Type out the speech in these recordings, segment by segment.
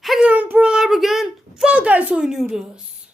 Herkese prolar bugün Fall Guys oynuyoruz.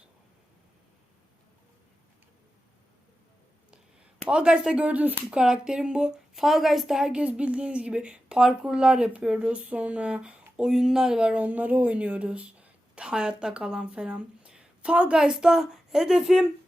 Fall Guys'ta gördüğünüz gibi karakterim bu. Fall Guys'ta herkes bildiğiniz gibi parkurlar yapıyoruz. Sonra oyunlar var onları oynuyoruz. Hayatta kalan falan. Fall Guys'ta hedefim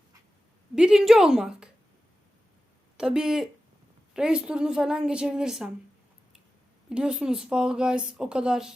birinci olmak. Tabi race turunu falan geçebilirsem. Biliyorsunuz Fall Guys o kadar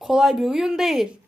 kolay bir oyun değil.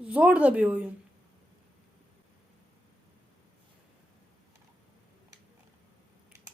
Zor da bir oyun.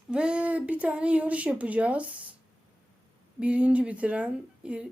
Ve bir tane yarış yapacağız. Birinci bitiren,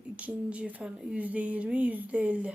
ikinci falan yüzde yirmi, yüzde elli.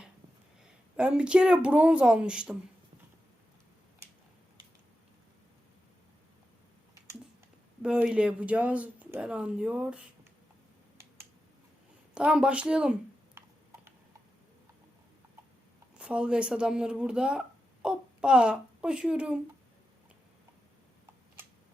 Ben bir kere bronz almıştım. Böyle yapacağız falan diyor. Tamam başlayalım. Fall adamları burada. Hoppa. Koşuyorum.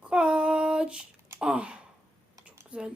Kaç. Ah. Çok güzel.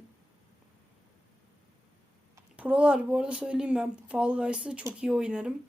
Prolar bu arada söyleyeyim ben Fall çok iyi oynarım.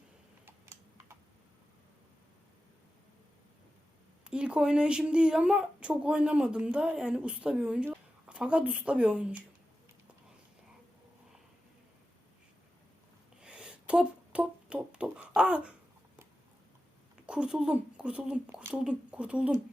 İlk oynayışım değil ama çok oynamadım da yani usta bir oyuncu. Fakat usta bir oyuncu. Top top top top. Aa! Kurtuldum, kurtuldum, kurtuldum, kurtuldum.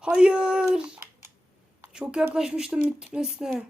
Hayır. Çok yaklaşmıştım bitmesine.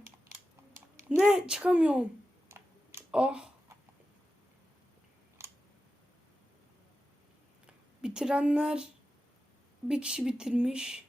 Ne? Çıkamıyorum. Ah. Bitirenler bir kişi bitirmiş.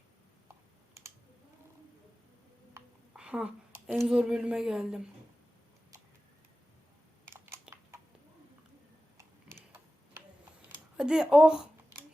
Ha, en zor bölüme geldim. Hadi oh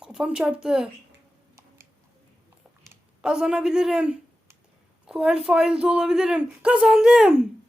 kafam çarptı. Kazanabilirim. Qualified olabilirim. Kazandım.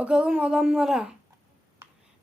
Bakalım adamlara.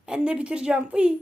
Ben de bitireceğim. Uy.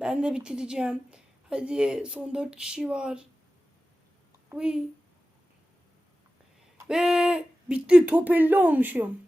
Ben de bitireceğim. Hadi son dört kişi var. Uy. Ve bitti. Top 50 olmuşum.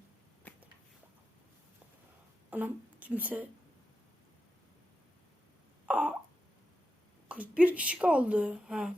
Anam kimse. Aa, 41 kişi kaldı. Ha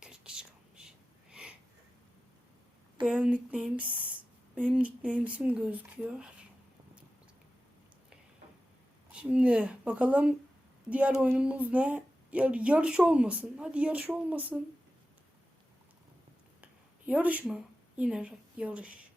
40, 40 kişi kalmış. Benim nicknames benim nicknames'im gözüküyor. Şimdi bakalım diğer oyunumuz ne? Yar yarış olmasın. Hadi yarış olmasın. Yarış mı? Yine yarış.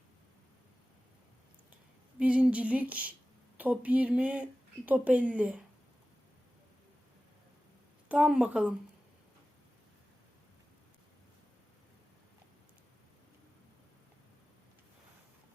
Birincilik top 20 top 50. Tamam bakalım.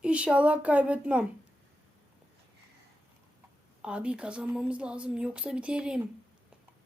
İnşallah kaybetmem. Abi kazanmamız lazım yoksa biterim.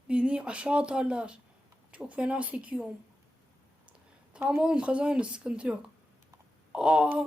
Beni aşağı atarlar. Çok fena sekiyorum. Tamam oğlum kazanırız sıkıntı yok. Aa,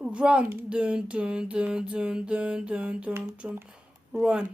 run. Dun dun dun dun dun dun dun dun. Run.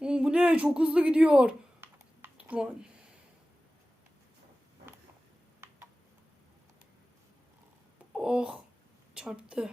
Oğlum bu ne? Çok hızlı gidiyor. Run. Oh. Çarptı.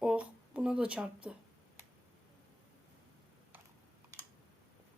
Oh. Buna da çarptı.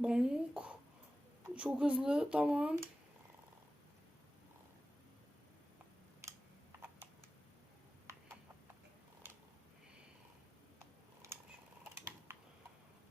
Bonk. Çok hızlı. Tamam.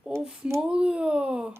Of ne oluyor?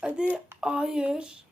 Hadi hayır.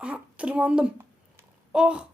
Aha tırmandım. Oh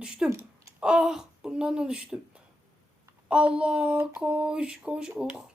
düştüm. Ah bundan da düştüm. Allah koş koş oh.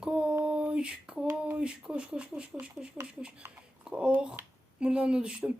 Koş koş koş koş koş koş koş koş koş. Oh buradan da düştüm.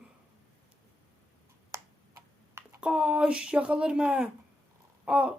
Koş yakalarım ha. Ah,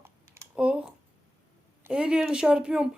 oh. Her yere çarpıyorum.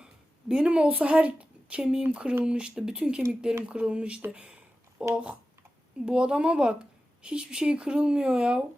Benim olsa her kemiğim kırılmıştı. Bütün kemiklerim kırılmıştı. Oh. Bu adama bak. Hiçbir şey kırılmıyor ya.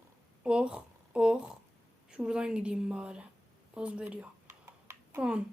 Oh. Oh. Şuradan gideyim bari. Hız veriyor. Dun.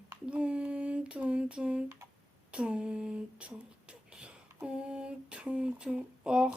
Oh.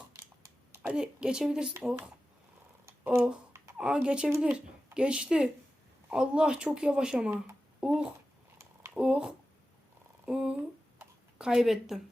Hadi geçebilirsin. Oh. Oh. Aa geçebilir. Geçti. Allah çok yavaş ama. Uh. Uh. Uh. Kaybettim.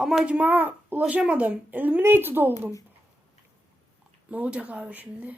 Amacıma ulaşamadım. Eliminated oldum. Ne olacak abi şimdi?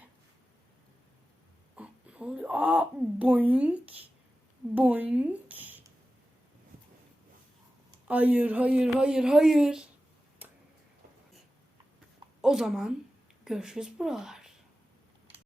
Ne oluyor? Aa, boink. Boink. Hayır, hayır, hayır, hayır. O zaman görüşürüz buralar.